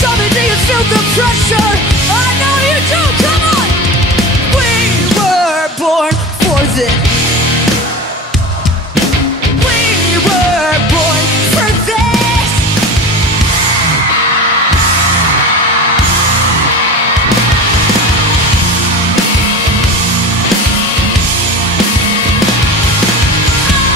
Tell me, do you feel the pressure?